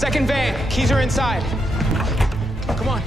Second van. Keys are inside. Come on.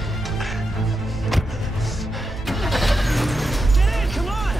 Get in, come on.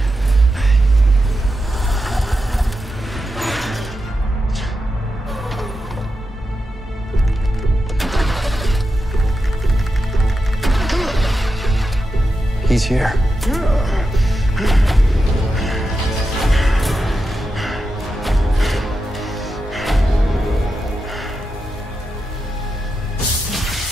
He's here.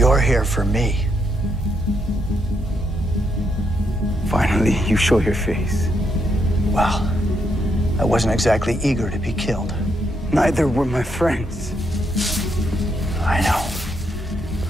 You're here for me. Finally, you show your face. Well, I wasn't exactly eager to be killed. Neither were my friends. I know.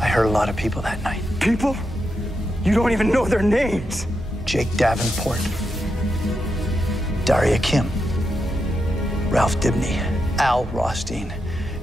I heard a lot of people that night. People? You don't even know their names. Jake Davenport, Daria Kim, Ralph Dibney, Al Rothstein,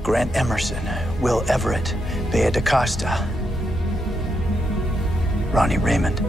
Grant Emerson, Will Everett, Bea DaCosta, Ronnie Raymond.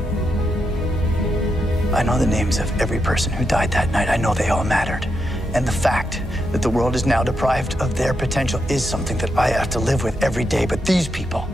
I know the names of every person who died that night. I know they all mattered. And the fact that the world is now deprived of their potential is something that I have to live with every day. But these people,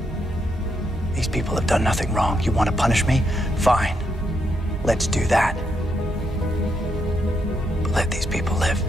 these people have done nothing wrong. You want to punish me? Fine. Let's do that. But let these people live.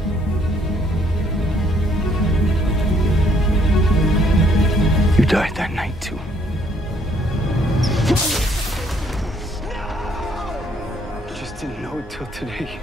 You died that night, too. Just didn't know it till today.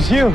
Was you.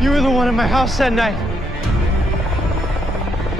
You were the one in my house that night.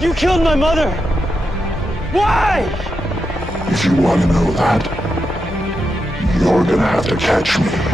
You killed my mother. Why? If you want to know that, you're gonna have to catch me.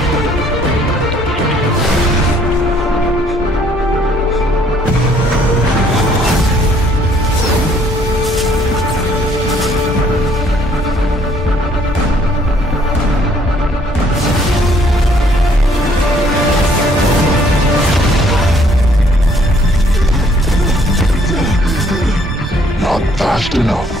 Enough,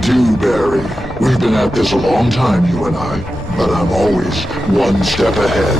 do, Barry. We've been at this a long time, you and I. But I'm always one step ahead.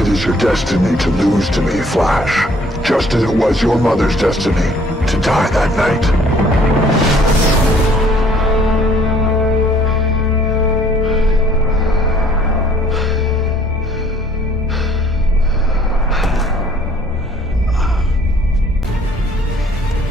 It is your destiny to lose to me, Flash. Just as it was your mother's destiny to die that night.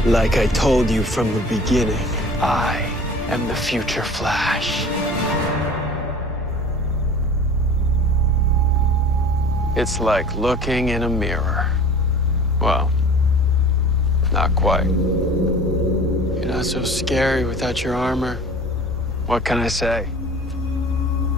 Like I told you from the beginning, I am the future Flash. It's like looking in a mirror. Well, not quite. You're not so scary without your armor. What can I say?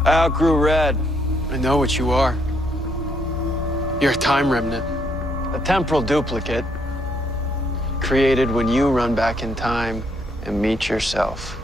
I outgrew Red. I know what you are. You're a time remnant, a temporal duplicate created when you run back in time and meet yourself.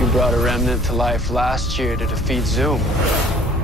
You brought a remnant to life last year to defeat Zoom.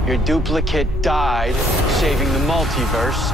Your duplicate died, saving the multiverse,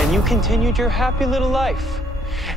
and you continued your happy little life.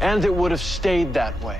And it would have stayed that way.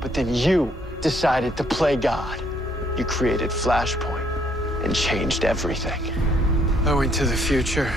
But then you decided to play God. You created Flashpoint and changed everything. I went to the future.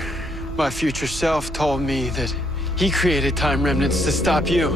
My future self told me that he created time remnants to stop you.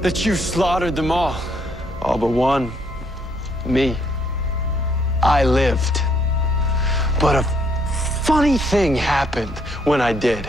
That you slaughtered them all. All but one. Me. I lived. But a funny thing happened when I did.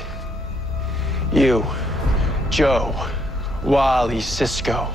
You, Joe, Wally, Cisco.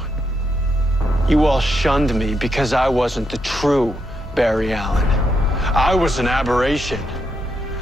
You all shunned me because I wasn't the true Barry Allen. I was an aberration,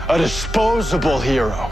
a disposable hero.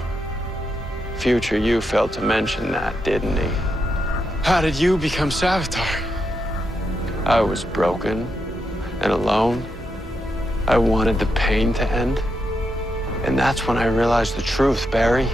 Future you failed to mention that, didn't he? How did you become Savitar? I was broken and alone. I wanted the pain to end. And that's when I realized the truth, Barry.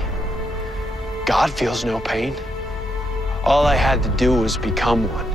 God feels no pain. All I had to do was become one.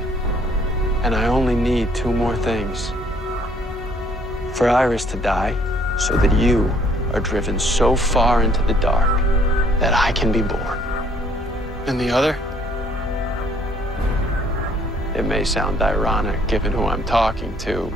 And I only need two more things. For Iris to die, so that you are driven so far into the dark that I can be born. And the other? It may sound ironic given who I'm talking to,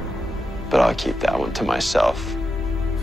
but I'll keep that one to myself.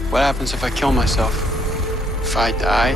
What happens if I kill myself? If I die,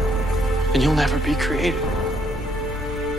then you'll never be created.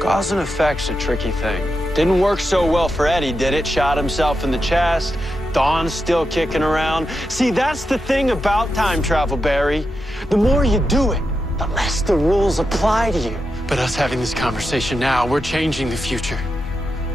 Cause and effect's a tricky thing. Didn't work so well for Eddie, did it? Shot himself in the chest. Thawne's still kicking around. See, that's the thing about time travel, Barry. The more you do it, the less the rules apply to you. But us having this conversation now, we're changing the future.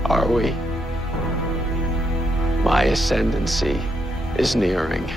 Are we? My ascendancy is nearing.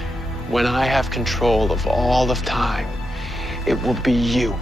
When I have control of all of time, it will be you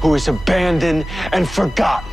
who is abandoned and forgotten.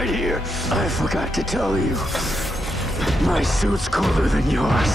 Right here. I forgot to tell you. My suit's cooler than yours.